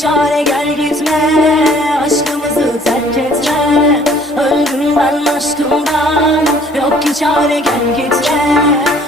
çare gel gitme. Aşkımızı terk etme. Öldüm ben aşkımdan. Yok ki çare gel gitme.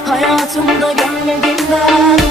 Hayatımda görmedim ben.